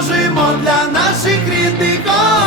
зможемо для наших рідних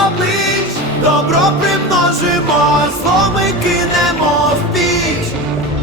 облич. Добро примножимо, зло ми кинемо в піч.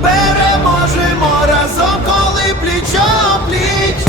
Переможемо разом, коли пліч пліч.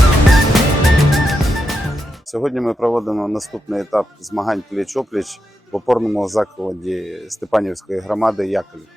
Сьогодні ми проводимо наступний етап змагань пліч-опліч в опорному закладі Степанівської громади Яковлів.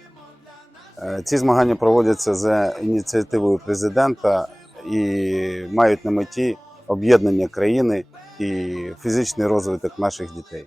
Е, Ці змагання проводяться за ініціативою президента і мають на меті об'єднання країни і фізичний розвиток наших дітей.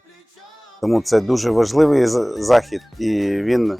Тому це дуже важливий захід, і він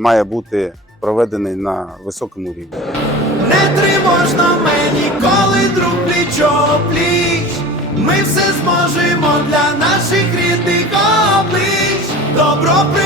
має бути проведений на високому рівні. Не тривожно мені, коли друг пліч. Ми все зможемо для наших рідних облич. Добро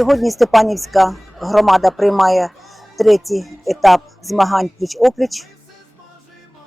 Сьогодні Степанівська громада приймає третій етап змагань пліч-опліч.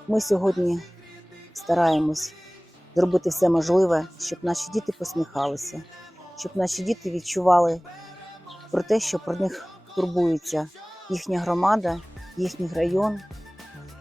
Ми сьогодні стараємось зробити все можливе, щоб наші діти посміхалися, щоб наші діти відчували про те, що про них турбується їхня громада, їхній район,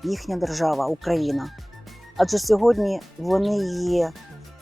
їхня держава, Україна. Адже сьогодні вони є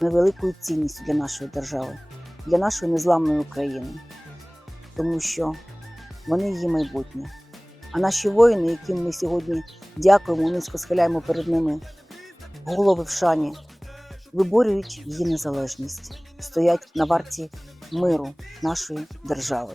невеликою цінністю для нашої держави, для нашої незламної України тому що вони її майбутнє. А наші воїни, яким ми сьогодні дякуємо, низько схиляємо перед ними голови в шані, виборюють її незалежність, стоять на варті миру нашої держави,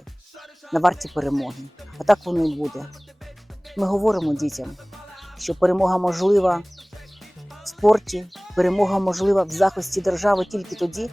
на варті перемоги. А так воно і буде. Ми говоримо дітям, що перемога можлива в спорті, перемога можлива в захисті держави тільки тоді,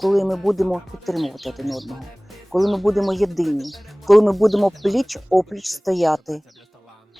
коли ми будемо підтримувати один одного коли ми будемо єдині, коли ми будемо пліч опліч стояти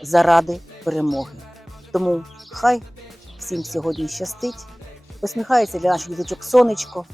заради перемоги. Тому хай всім сьогодні щастить, посміхається для наших діточок сонечко,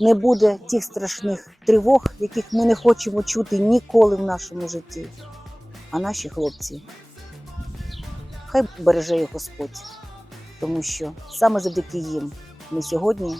не буде тих страшних тривог, яких ми не хочемо чути ніколи в нашому житті. А наші хлопці, хай береже їх Господь, тому що саме завдяки їм ми сьогодні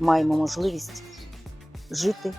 маємо можливість жити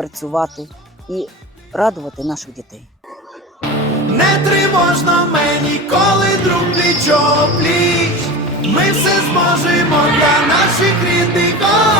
працювати і радувати наших дітей. Не тривожно мені, коли друг пліч пліч. Ми все зможемо для наших рідних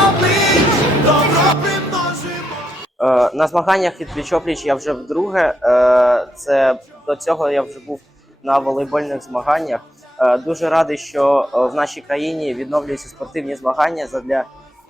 облич. Добро примножимо. Е, На змаганнях від пліч-опліч я вже вдруге. Е, Це до цього я вже був на волейбольних змаганнях. Е, Дуже радий, що в нашій країні відновлюються спортивні змагання задля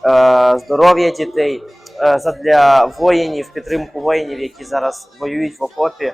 е, здоров'я дітей, задля воїнів, підтримку воїнів, які зараз воюють в окопі.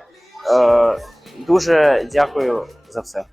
Е, Дуже дякую за все.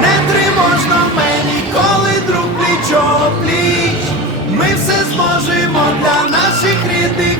Не тривожно мені, коли друг пліч пліч. Ми все зможемо для наших рідних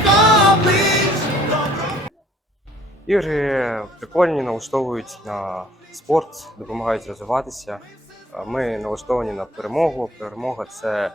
облич. Ігри прикольні, налаштовують на спорт, допомагають розвиватися. Ми налаштовані на перемогу. Перемога це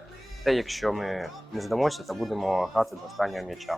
те, якщо ми не здамося та будемо грати до останнього м'яча.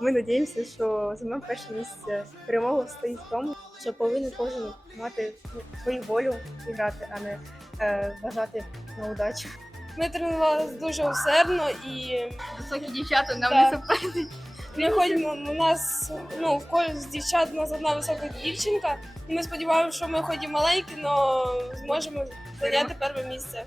Ми надіємося, що займемо перше місце. Перемога стоїть в тому, що повинен кожен мати ну, свою волю і грати, а не е, бажати на удачу. Ми тренувалися дуже усердно і Високі дівчата нам не суперечать. ми ходимо. У нас ну в когось з дівчат у нас одна висока дівчинка. І ми сподіваємося, що ми хоч і маленькі, але зможемо зайняти перше місце.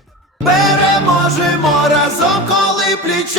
Переможемо разом, коли пліч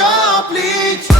пліч.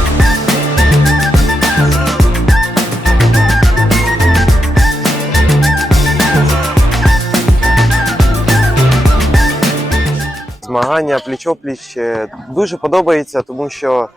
змагання пліч-опліч е, дуже подобається, тому що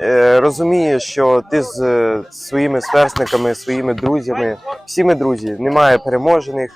е, розумієш, що ти з е, своїми сверстниками, своїми друзями, всі ми друзі, немає переможених,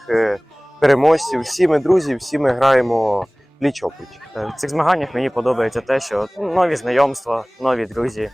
переможців, всі ми друзі, всі ми граємо пліч опліч. Е, в цих змаганнях мені подобається те, що нові знайомства, нові друзі,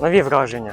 нові враження.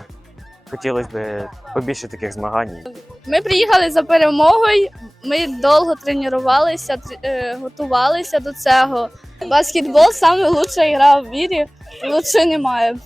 Хотілося б побільше таких змагань. Ми приїхали за перемогою. Ми довго тренувалися, е, готувалися до цього. Баскетбол найкраща гра в вірі, лучше немає.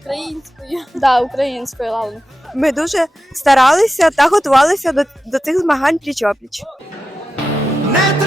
Українською. Да, українською лавно. Ми дуже старалися та готувалися до до цих змагань пліч-опліч. Не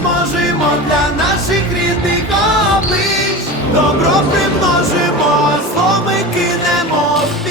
зможемо для наших рідних облич, добро примножимо, зло кинемо в.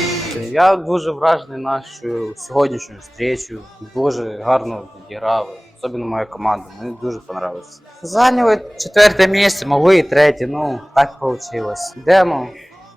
Я дуже вражений нашою сьогоднішньою зустрічю. Дуже гарно відіграв, Особливо моя команда, мені дуже понравилось. Зайняли четверте місце, могли і третє, ну так вийшло. Йдемо,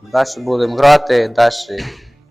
далі будемо грати, далі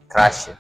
краще.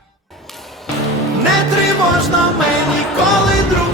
Не тривожно мені, коли друг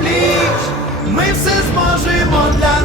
пліч ми все зможемо для.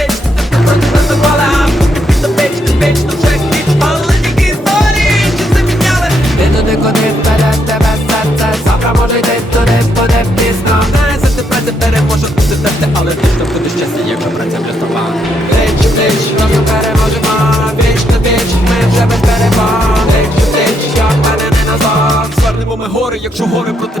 якщо гори проти